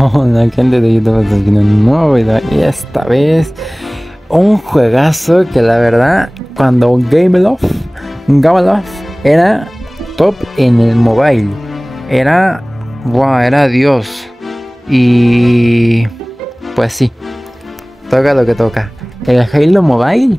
Hola gente de YouTube, estamos viendo un nuevo video y esta vez un juegazo que la verdad cuando Gameloft, Gameloft era top en el mobile, era, wow, era Dios y pues sí, toca lo que toca. El Halo Mobile,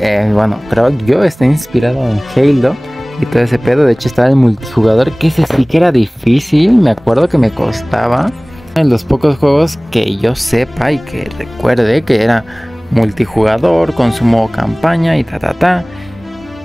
eh, bueno, creo yo está inspirado en Halo y todo ese pedo. De hecho, estaba el multijugador, que ese sí que era difícil. Me acuerdo que me costaba. En los pocos juegos que yo sepa y que recuerde que era multijugador con su modo campaña y ta ta ta.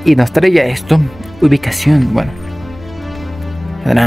Y nos traía esto: ubicación. Bueno,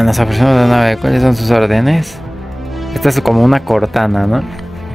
nos aproximamos de la nave. ¿Cuáles son sus órdenes? Esta es como una cortana, ¿no?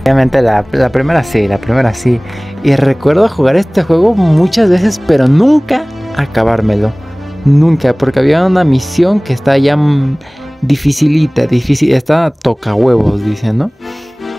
Obviamente la, la, primera sí, la primera sí. Y recuerdo jugar este juego muchas veces, pero nunca acabármelo. Nunca, porque había una misión que está ya dificilita, difícil, está toca huevos, dicen, ¿no?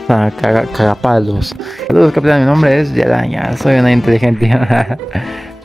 O sea, caga, cagapalos. Saludos, capitán, mi nombre es Yalaña, soy una inteligente.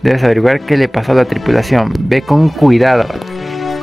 Debes averiguar qué le pasó a la tripulación. Ve con cuidado.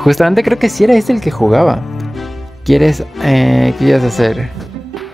Justamente creo que si era este el que jugaba. ¿Quieres, eh, qué quieres hacer?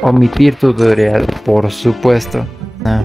Omitir tu tutorial, por supuesto. Ah.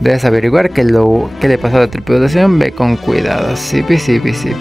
Debes averiguar qué, lo, le pasó a la tripulación. Ve con cuidado. Sí, sí, sí.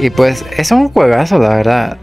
Y pues es un juegazo, la verdad.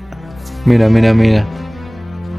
Mira, mira, mira.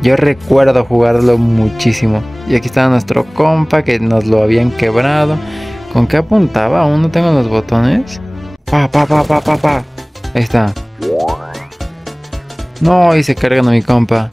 Yo recuerdo jugarlo muchísimo. Y aquí está nuestro compa que nos lo habían quebrado. ¿Con qué apuntaba? Aún no tengo los botones. Pa, pa, pa, pa, pa, pa. Ahí está. No, y se cargan a mi compa.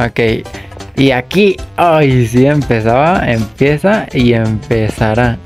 Ok. Y aquí, ay, sí empezaba, empieza y empezará.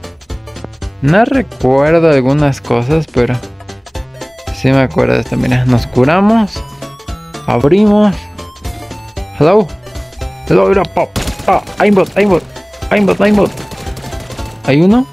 No recuerdo algunas cosas, pero sí me acuerdo de esto. Mira, nos curamos, abrimos. Hello, hello, mira, pop. Ah, aimbot, aimbot, aimbot, aimbot. ¿Hay uno?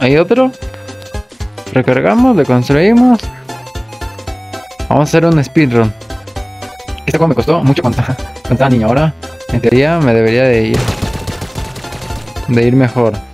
¿Hay otro? Recargamos, le construimos. Vamos a hacer un speedrun. Este juego me costó mucho cuando, estaba niño. Ahora, en teoría, me debería de ir. De ir mejor.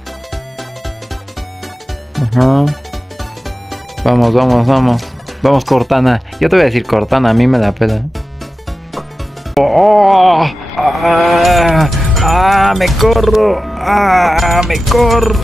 Vamos, vamos, vamos. Vamos, Cortana. Yo te voy a decir Cortana, a mí me la pela. ¡Oh! ¡Ah! ¡Ah! ¡Me corro! ¡Ah! ¡Me corro!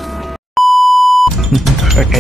ok.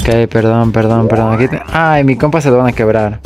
Ok, perdón, perdón, perdón. Aquí Ay, mi compa se lo van a quebrar.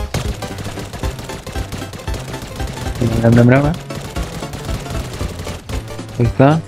Ahí está.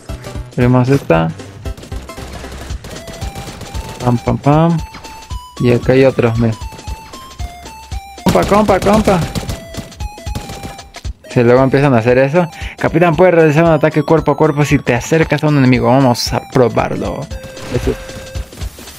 Tenemos esta. Pam, pam, pam. Y acá hay otros, me. Compa, compa, compa. Si luego empiezan a hacer eso. Capitán, puede realizar un ataque cuerpo a cuerpo si te acercas a un enemigo. Vamos a probarlo.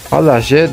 Hola, shit.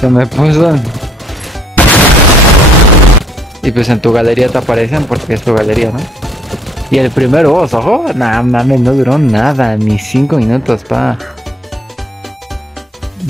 Se me puso. Y pues en tu galería te aparecen porque es tu galería, ¿no? Y el primero ojo, nada mames, no duró nada, ni 5 minutos, pa.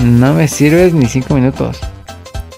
No me sirves ni 5 minutos.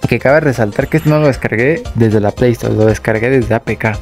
Que cabe resaltar que no lo descargué desde la Play Store, lo descargué desde APK.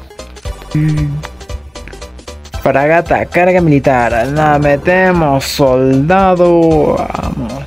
Fragata, carga militar, la metemos, soldado, vamos.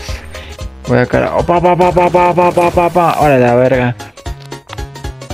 Voy a cara. Opa, pa, pa, pa, pa, pa, pa, pa, pa. Órale, la verga.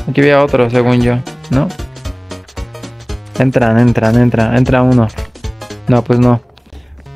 Aquí había otro, según yo, ¿no? Entran, entran, entran. Entra uno. No, pues no.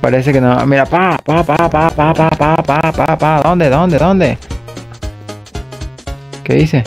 Parece que no. Mira, pa, pa, pa, pa, pa, pa, pa, pa, pa, pa. ¿Dónde, dónde, dónde? ¿Qué hice?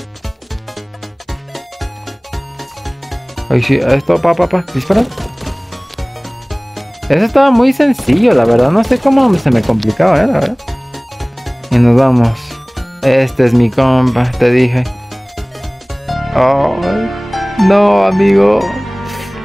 Ay, sí, esto, pa, pa, pa. Dispara. Eso estaba muy sencillo, la verdad. No sé cómo se me complicaba, eh, la. Y nos vamos. Este es mi compa, te dije. no, amigo.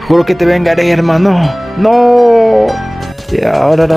Juro que te vengaré, hermano. No. Y ahora,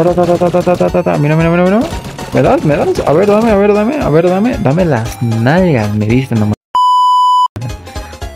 mira, mira, mira, mira. ¿Me das? ¿Me das? A ver, dame, a ver, dame, a ver, dame. Dame las nalgas, me diste nomás.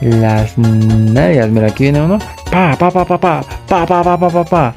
Las nalgas, mira, aquí viene uno. Pa, pa, pa, pa, pa, pa, pa, pa, pa, pa, pa.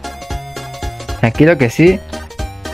Aquí lo que sí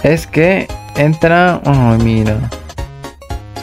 es que entra. Ay, mira.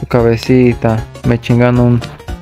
Su cabecita. Me chingan un,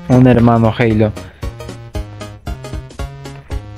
un hermano Halo.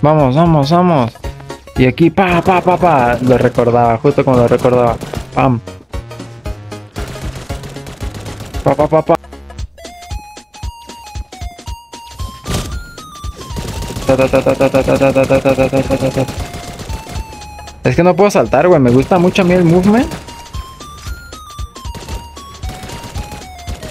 Vamos, vamos, vamos. Y aquí, pa, pa, pa, pa. Lo recordaba, justo como lo recordaba. Pam. Pa, pa, pa, pa. Es que no puedo saltar, güey. Me gusta mucho a mí el movement.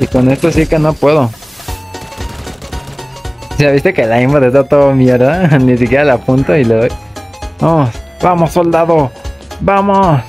Y con esto sí que no puedo. Ya viste que el aimbot está todo mierda. Ni siquiera la apunto y le doy. Vamos, vamos, soldado. Vamos.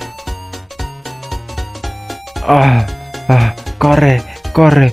Ah, ah, corre, corre.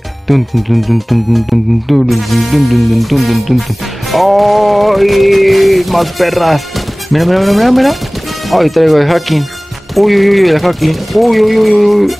¡Ay! Más perras. Mira, mira, mira, mira, mira. Ay, traigo el hacking. Uy, uy, uy, el hacking. Uy, uy, uy, uy.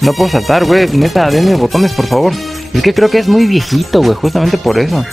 No puedo saltar, güey. Neta, denme botones, por favor. Es que creo que es muy viejito, güey. Justamente por eso.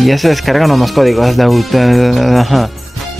Y ya se descargan unos códigos de auto.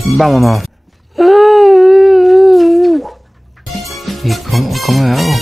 Vámonos. ¿Y cómo, cómo le hago?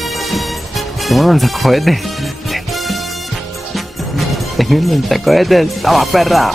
¿Cómo lanzacohetes? Tengo un lanzacohetes. ¡Toma, perra!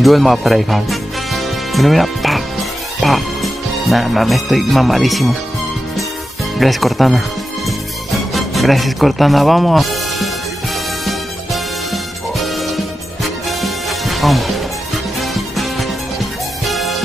Yo el mapa, hija. Mira, mira. Pa, pa. Nada, mames, estoy mamadísimo. Gracias, Cortana. Gracias, Cortana. Vamos.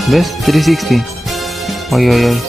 ¿Ves? 360. Ay, ay, ay.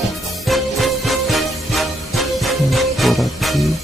Por aquí.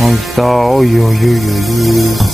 Ahí está. Ay, ay, ay,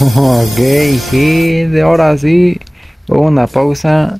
ay. ok. De ahora sí. Hubo una pausa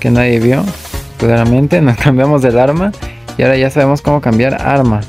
que nadie vio. Claramente nos cambiamos del arma. Y ahora ya sabemos cómo cambiar arma.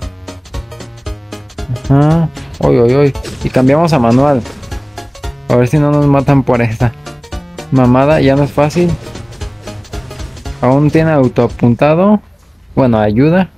Ajá. Ay, ay, ay. Y cambiamos a manual. A ver si no nos matan por esta. Mamada, ya no es fácil. Aún tiene autoapuntado. Bueno, ayuda.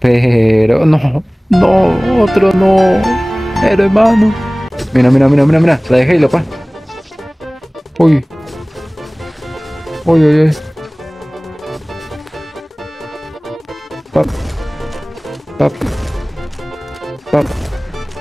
Pero no. No, otro no. Hermano. Mira, mira, mira, mira, mira. La dejé y lo pa. Uy. Uy, uy, uy. Pap. Pap. Pap.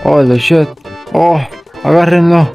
Oh, the shit. Oh. Agárrenlo.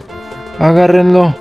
Agárrenlo.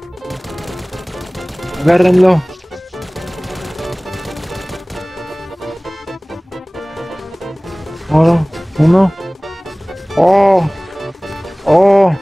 Agárrenlo. Ahora, uno. Oh. Oh.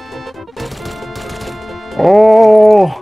Oh.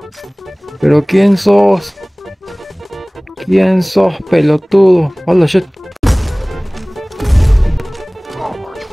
Pero quién sos? ¿Quién sos, pelotudo? Hola, shit.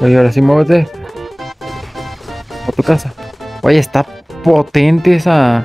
Oye, ahora sí muévete. A tu casa. Oye, está potente esa.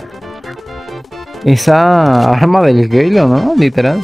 Esa arma del Galo, ¿no? Literal.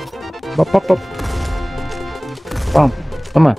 Pam, toma.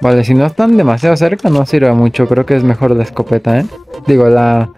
Vale, si no están demasiado cerca, no sirve mucho. Creo que es mejor la escopeta, ¿eh? Digo, la.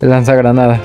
lanzagranadas.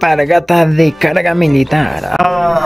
Pargata de carga militar. Ah.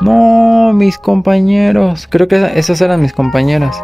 No, mis compañeros. Creo que esa- esos eran mis compañeros.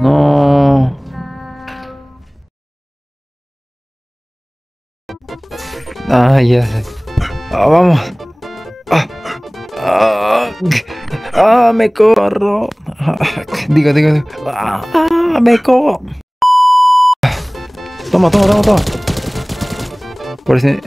No. Ah, ya. Ah, vamos. Ah, ah, ah, me corro. Digo, digo, digo. Ah, me corro. Toma, toma, toma, toma. Por si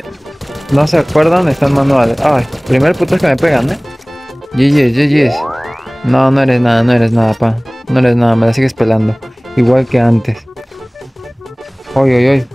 no se acuerdan, están manuales. Ay, primer puto que me pegan, ¿eh? GG's, GG's. No, no eres nada, no eres nada, pa. No eres nada, me la sigues pelando. Igual que antes. Oy, oy, oy.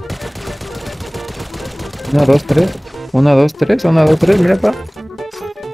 Una, dos, tres. Una, dos, tres. Una, dos, tres. Mira, pa.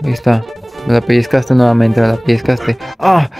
Ahí está. Me la pellizcaste nuevamente, me la pellizcaste. ¡Ah!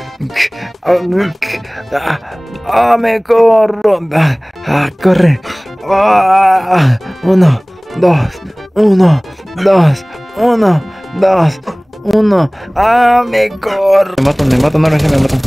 ¡Ah! ¡Ah! ¡Me corro! ¡Ah! ah, ¡Corre! ¡Ah! Uno, dos, uno, dos, uno, dos, uno. ¡Ah! ¡Me corro! Me matan, me matan, ahora sí me matan.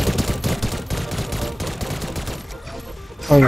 Ay.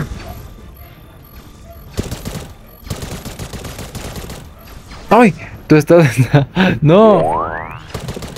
¡Ay! Tú estás... ¡No!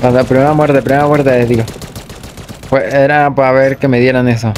A la primera muerte, primera muerte, digo. Era para ver que me dieran eso.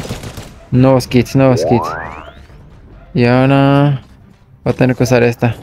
Nuevos kits, nuevos kits. Y ahora... Voy a tener que usar esta.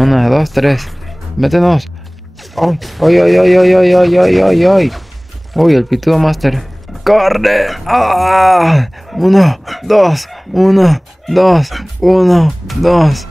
Una, dos, tres. Métenos. ¡Ay! ¡Ay, ay, ay, ay, ay, ay, ay, ay, ay! Uy, el pitudo master. corre. Ah, uno, dos, uno, dos, uno, dos.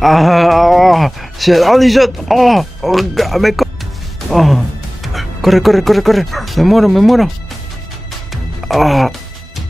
Ah, holy shit. Oh, oh, me co oh. Corre, corre, corre, corre. Me muero, me muero. Ah.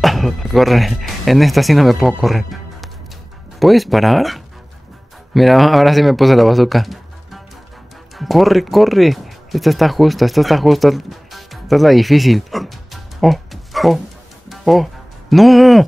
Corre. En esta sí no me puedo correr. ¿Puedes parar? Mira, ahora sí me puse la bazooka. Corre, corre. Esta está justa, esta está justa. Esta es la difícil. Oh, oh, oh. ¡No!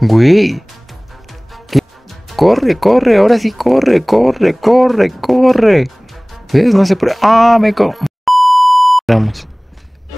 Güey. Corre, corre, ahora sí corre, corre, corre, corre. ¿Ves? No se puede. ¡Ah! Me co.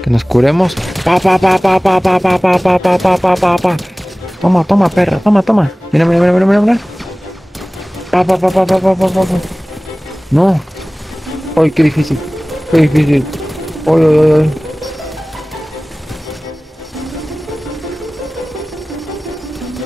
Que nos curemos. Pa, pa, pa, pa, pa, pa, pa, pa, pa, pa, pa, pa, pa. Toma, toma, perra, toma, toma. Mira, mira, mira, mira, mira. Pa, pa, pa, pa, pa, pa, pa, pa. No. Ay, qué difícil. Qué difícil. Ay, ay, ay,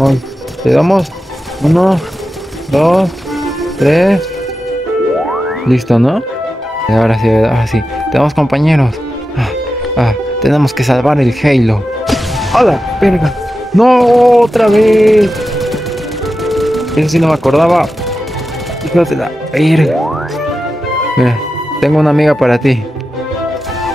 ay. Le damos. Uno, dos, tres. Listo, ¿no? Ahora sí, ahora sí. Tenemos compañeros. Ah, ah, tenemos que salvar el Halo. ¡Hala! ¡Verga! ¡No! ¡Otra vez! Eso sí no me acordaba. Hijos de la verga. Mira, tengo una amiga para ti.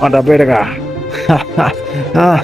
¡A la verga! ah.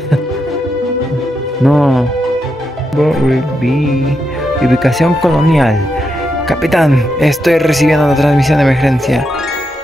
No. Ubicación colonial. Capitán, estoy recibiendo la transmisión de emergencia.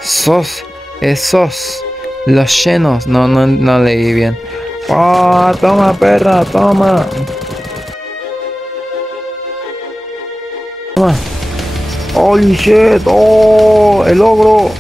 SOS, es SOS. Los llenos. No, no, no leí bien. ¡Ah! toma, perra. Toma. ¡Holy shit! ¡Oh! ¡El ogro!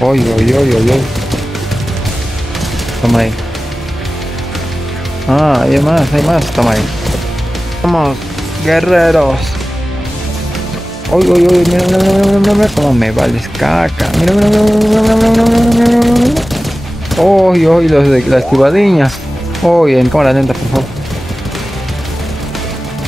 ¡Oy, oy, oy, oy, oy! Toma ahí. Ah, hay más, hay más. Toma ahí. Vamos, guerreros. Uy, uy, uy, mira, mira, mira, mira, mira, mira, cómo me vales caca. Mira, mira, mira, mira, mira, mira, mira, mira, mira. Uy, uy, los de la esquivadiña. Uy, en cámara lenta, por favor.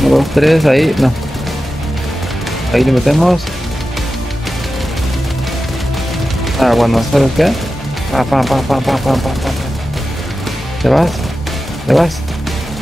Uno, dos, tres, ahí, no. Ahí le metemos. Ah, bueno, ¿sabes qué? Pa, pa, pa, pa, pa, pa, pa. ¿Te vas? ¿Te vas?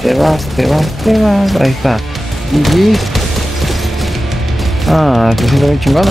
Te vas, te vas, te vas. Ahí está. Y Ah, te siento bien chingón.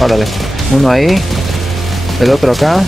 Órale. Uno ahí. El otro acá.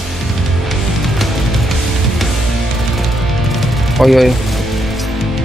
Oye, oye.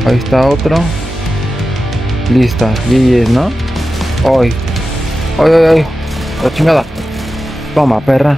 Ahí está otro. Listo. GG's, ¿no? Hoy. Oye, oye, oye. La chingada. Toma, perra.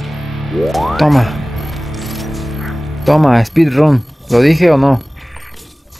Toma. Toma, speedrun. ¿Lo dije o no?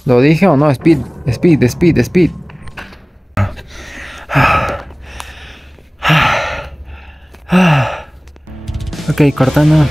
¿Lo dije o no? Speed, speed, speed, speed. Ok, Cortana.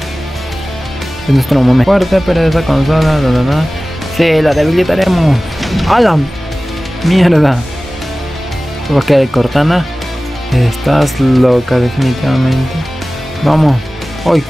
Es nuestro momento. Fuerte, pero esa consola, la, la, la. Sí, la debilitaremos. ¡Alam! ¡Mierda! Ok, Cortana. Estás loca, definitivamente. Vamos. ¡Hoy!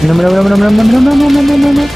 Mira, mira, mira, mira, mira, mira, mira, mira, mira, mira.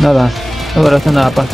Nada. No duraste nada, paz.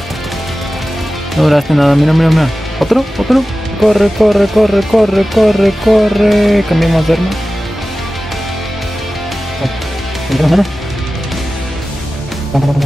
No duraste nada. Mira, mira, mira. ¿Otro? ¿Otro? Corre, corre, corre, corre, corre, corre. Cambiamos de arma. Vamos.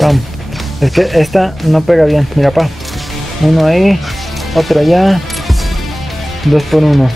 Vamos. Es que esta no pega bien. Mira, pa. Uno ahí. Otro allá. Dos por uno.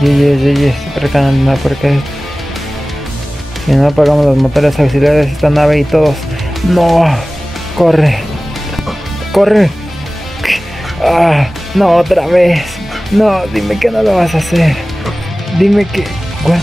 Yes, yes, yes. Recanando porque si no apagamos los motores auxiliares esta nave y todos. No. Corre. Corre. Ah, no, otra vez. No, dime que no lo vas a hacer. Dime que. What?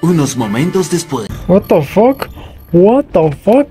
Unos momentos después. What the fuck? What the fuck?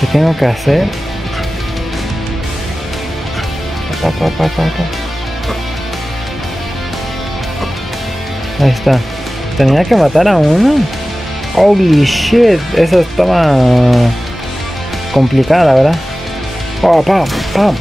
¿Qué tengo que hacer? Ahí está. Tenía que matar a uno. Holy shit. Eso estaba complicada, ¿verdad? Oh, pam, pam.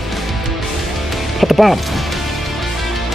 Pata, pam.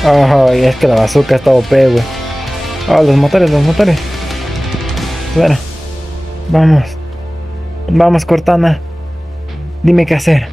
Ay, es que la bazooka está OP, güey. Ah, los motores, los motores. Bueno, vamos. Vamos, Cortana. Dime qué hacer.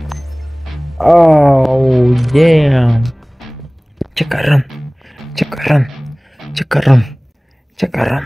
Oh, yeah. Che carro. Chacarrón. Chacarrón. Chacarrón.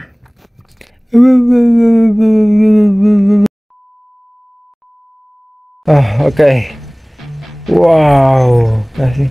Ah, ok. Wow. Casi.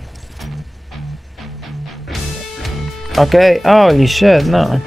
Ok. Holy shit, no.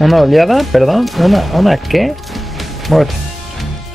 ¿Una oleada? Perdón. ¿Una, una qué? What?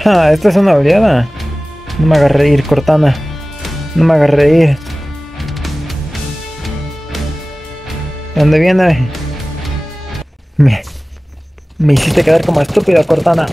Ah, esta es una oleada. No me hagas reír, Cortana. No me hagas reír. ¿De dónde viene? Me, me hiciste quedar como estúpido, Cortana.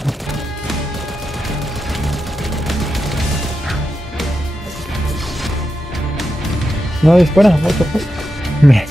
No dispara, fuck? Me,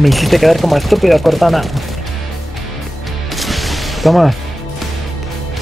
me hiciste quedar como estúpido, Cortana. Toma.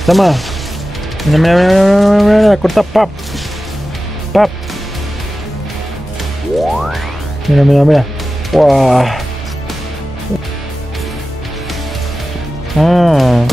Toma. Mira, mira, mira, mira, mira, corta, pap. Pap. Mira, mira, mira. Wow. Ah.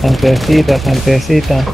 Santecita, santecita.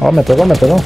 Oh, me pegó, me pegó.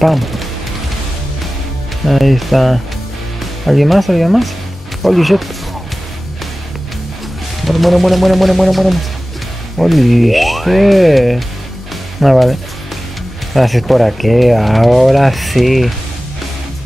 Pam. Ahí está. ¿Alguien más? ¿Alguien más? Holy shit. Muere, muere, muere, muere, muere, muere, muere. Holy shit. Ah, vale. Gracias por aquí. Ahora sí.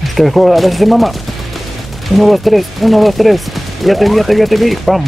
Es que el juego a veces se mama. 1, 2, 3. 1, 2, 3. Ya te vi, ya te vi, ya te vi. Pam.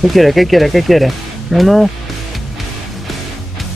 ¿Qué quiere? ¿Qué quiere? ¿Qué quiere? Uno.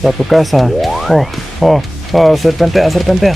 A tu casa. Oh, oh, oh. Serpentea, serpentea.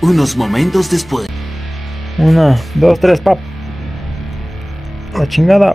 Unos momentos después. Una, dos, tres, pap. La chingada.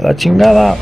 La chingada.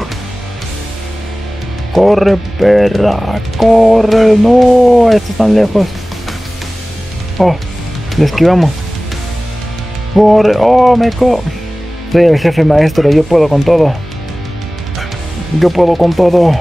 Corre, perra. Corre. No, estos están lejos. Oh, le esquivamos. Corre. Oh, me co. Soy el jefe maestro. Yo puedo con todo. Yo puedo con todo.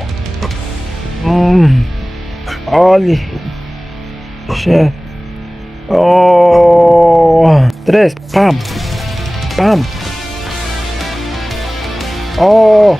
Mmm. Oli. Shit. Oh. Tres. Pam. Pam. Oh.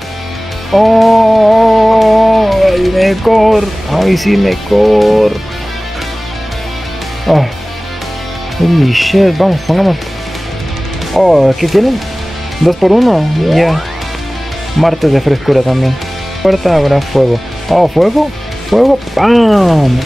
Oh. Me cor. Ay, sí, me cor. Oh. Holy shit. Vamos, pongamos. Oh, ¿qué tienen? Dos por uno. Ya. Martes de frescura también. Puerta habrá fuego. Oh, fuego. Fuego. Pam.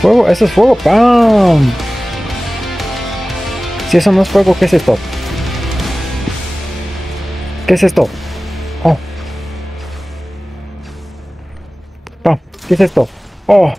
Fuego. Eso es fuego. Pam. Si eso no es fuego, ¿qué es esto? ¿Qué es esto? ¿Qué es esto? Oh.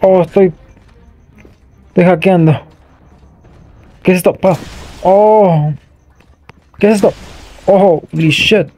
Oh, estoy. Estoy hackeando. ¿Qué es esto? Pam. Oh. ¿Qué es esto? Oh, holy shit.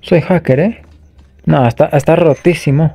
Soy hacker, ¿eh? No, está, está rotísimo.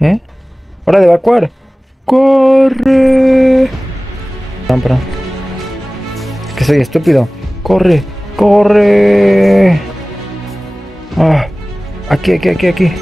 ¿Eh? Hora de evacuar. ¡Corre! Perdón, perdón. Es que soy estúpido. ¡Corre! ¡Corre! Ah, aquí, aquí, aquí, aquí.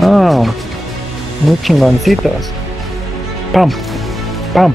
Ah, muy chingoncitos. ¡Pam! ¡Pam!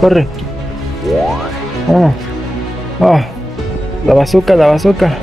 ¡Corre! ¡Oh! ¡Oh! La bazooka, la bazooka.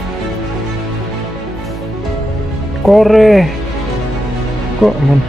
¡Corre! Co bueno.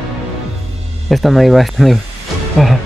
Esta no iba, esta no iba. Ah.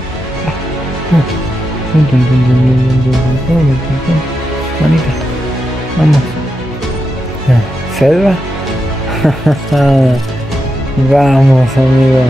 Vamos, amigo.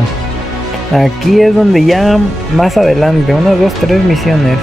Aquí es donde ya más adelante, unas dos, tres misiones.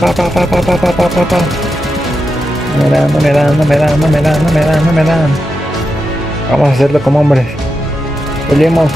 Pa, pa, pa, pa, pa, pa, pa. No me dan, no me dan, no me dan, no me dan, no me dan, no me dan. Vamos a hacerlo como hombres. Peleemos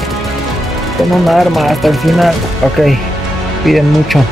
con un arma hasta el final. Ok, piden mucho.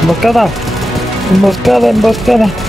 Emboscada, emboscada, emboscada.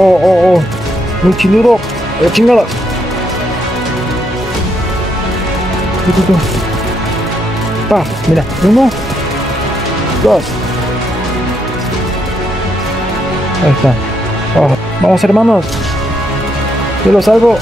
Oh, oh, oh. Muy chiludo. La chingada. Pa, mira, uno, dos. Ahí está. Vamos hermanos. Yo lo salvo.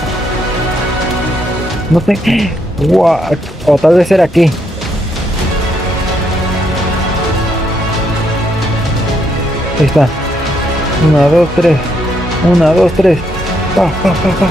No te... Wow. O tal vez era aquí. Ahí está. Una, dos, tres. Una, dos, tres. Pa, pa, pa, pa,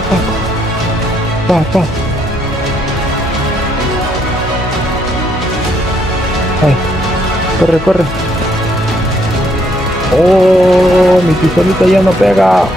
pa. Pa, pa. Corre, corre. Oh, mi pistolita ya no pega.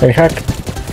El hack.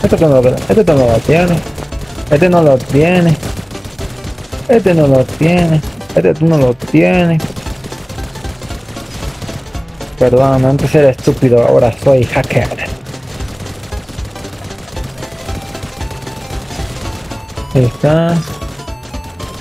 Esto está no, esto está no, piano. Este no lo tiene. Este no lo tiene. Este no lo tiene. Perdón, antes era estúpido, ahora soy hacker. Ahí está.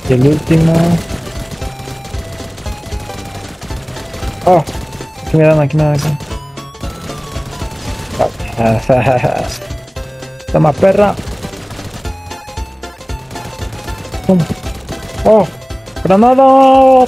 El último. Oh, aquí me dan, aquí me dan, aquí. Toma, perra. Oh, granada.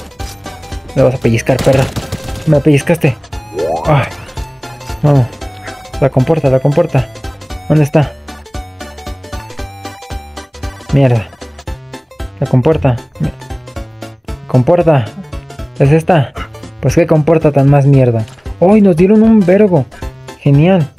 Me vas a pellizcar, perra. Me pellizcaste. Ah. La comporta, la comporta. ¿Dónde está? Mierda. La comporta. Comporta. ¿Es esta? Pues que comporta tan más mierda. ¡Uy! nos dieron un vergo. Genial.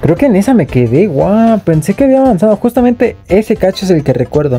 Creo que en esa me quedé, guau, pensé que había avanzado. Justamente ese cacho es el que recuerdo.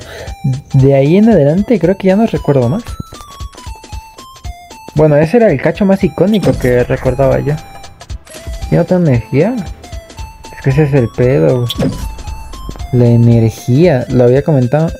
De ahí en adelante creo que ya no recuerdo más. Bueno, ese era el cacho más icónico que recordaba yo. ¿Y no tengo energía? Es que ese es el pedo. La energía, lo había comentado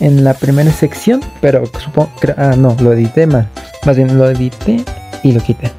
en la primera sección, pero supongo. Ah, no, lo edité mal. Más bien lo edité y lo quité.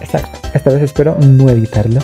Exacto. Esta vez espero no editarlo.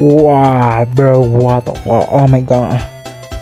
Wow, bro, what the fuck, oh my god.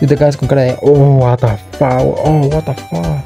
Y te quedas con cara de, oh, what the fuck, oh, what the fuck,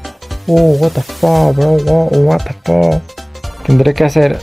oh, what the fuck, bro, oh, what the fuck. Tendré que hacer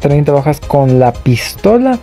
30 bajas con la pistola.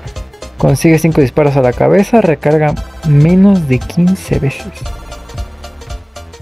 Consigue 5 disparos a la cabeza, recarga menos de 15 veces.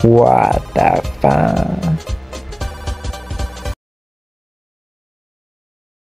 What the fuck.